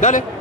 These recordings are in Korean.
Dale.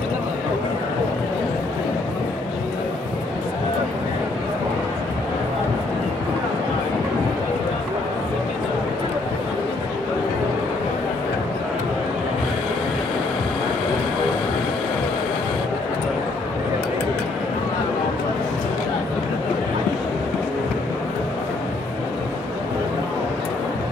que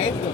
maestro.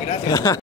Gracias.